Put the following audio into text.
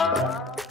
you